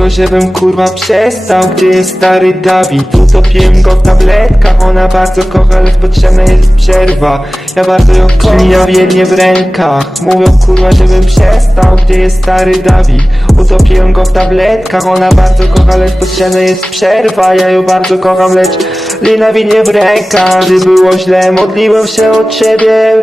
Mówią, żebym kurwa przestał Gdzie jest stary Dawid? Utopiłem go w tabletkach Ona bardzo kocha, lecz potrzebna jest przerwa. Ja bardzo ją kocham, ja biednie w rękach. Mówią kurwa, żebym przestał Gdzie jest stary Dawid? Utopiłem go w tabletkach Ona bardzo kocha, lecz potrzebna jest przerwa. Ja ją bardzo kocham, lecz lina winie w rękach. Gdy było źle, modliłem się o ciebie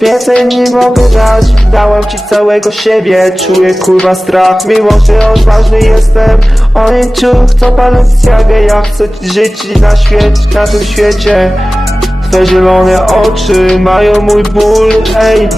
Więcej nie mogę dać Dałem ci całego siebie. Czuję kurwa strach Mimo, że odważny jestem. Oni tu chcą Balenciagę Ja chcę żyć na świecie Na tym świecie. Twe zielone oczy Mają mój ból Ej.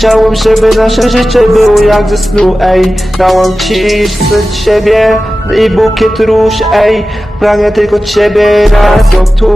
Chciałem, żeby nasze życie było jak ze snu, ej. Dałam ci z siebie i bukiet róż, ej. Pragnę tylko ciebie raz, tu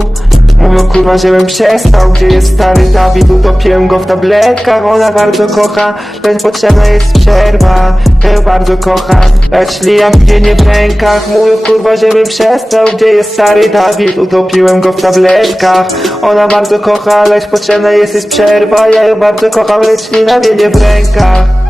Mówią kurwa, żebym przestał, gdzie jest stary Dawid Utopiłem go w tabletkach, ona bardzo kocha Lecz potrzebna jest przerwa, ja ją bardzo kocham Lecz lijam gdzie nie w rękach. Mówią kurwa, żebym przestał, gdzie jest stary Dawid Utopiłem go w tabletkach. Ona bardzo kocha, lecz potrzebna jest jest przerwa. Ja ją bardzo kocham, lecz lina mnie nie w rękach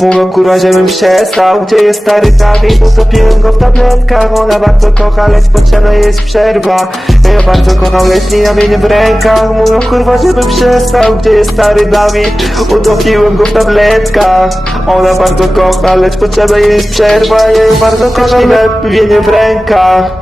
Mówią kurwa, żebym przestał Gdzie jest stary Dawid? Utopiłem go w tabletkach. Ona bardzo kocha, lecz potrzebna jest przerwa. Ja bardzo kocham, lecz nie w rękach. Mówią kurwa, żebym przestał Gdzie jest stary Dawid? Utopiłem go w tabletkach. Ona bardzo kocha, lecz potrzebna jest przerwa. Ja ją bardzo kocham, lecz w rękach